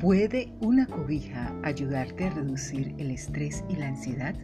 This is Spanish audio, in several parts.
¿Puede una cobija ayudarte a reducir el estrés y la ansiedad?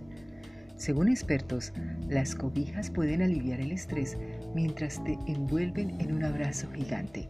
Según expertos, las cobijas pueden aliviar el estrés mientras te envuelven en un abrazo gigante.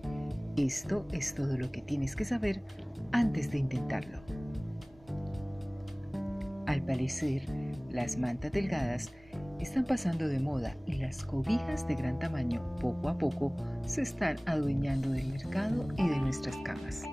Esto es todo lo que tienes que saber antes de intentarlo. Al parecer, las mantas delgadas están pasando de moda y las cobijas de gran tamaño poco a poco se están adueñando del mercado y de nuestras camas.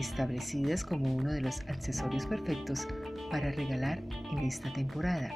Establecidas como uno de los accesorios perfectos para regalar en esta temporada,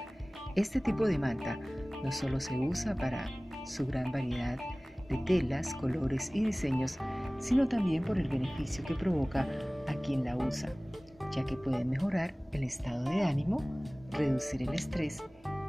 este tipo de manta no solo se usa para su gran variedad de telas, colores y diseños, sino también por el beneficio que provoca a quien la usa, ya que puede mejorar el estado de ánimo, reducir el estrés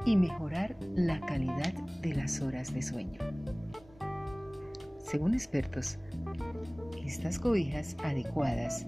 y mejorar la calidad de las horas de sueño. Según expertos, estas cobijas adecuadas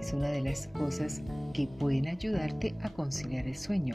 es una de las cosas que pueden ayudarte a conciliar el sueño,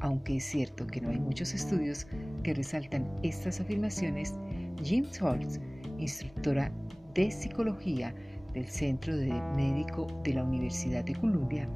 aunque es cierto que no hay muchos estudios que resaltan estas afirmaciones, Jim Toltz, instructora de psicología del Centro de Médico de la Universidad de Columbia,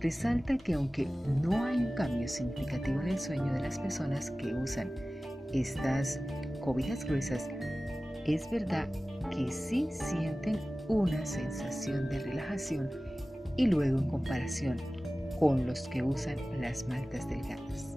resalta que aunque no hay un cambio significativo en el sueño de las personas que usan estas cobijas gruesas, es verdad que sí sienten una sensación de relajación y luego en comparación con los que usan las mantas delgadas.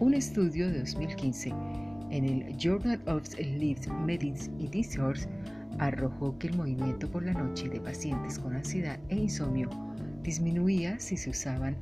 Un estudio de 2015 en el Journal of Sleep Medicine Disorders arrojó que el movimiento por la noche de pacientes con ansiedad e insomnio disminuía si se usaban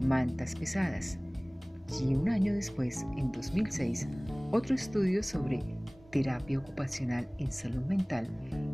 mantas pesadas. Y un año después, en 2006, otro estudio sobre terapia ocupacional en salud mental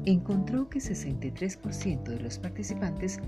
encontró que 63% de los participantes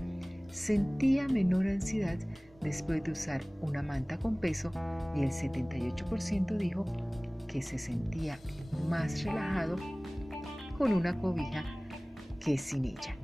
sentía menor ansiedad después de usar una manta con peso y el 78% dijo que se sentía más relajado con una cobija que sin ella.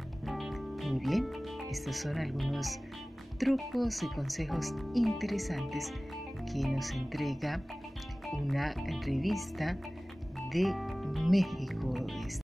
Muy bien, estos son algunos trucos y consejos interesantes que nos entrega una revista de México.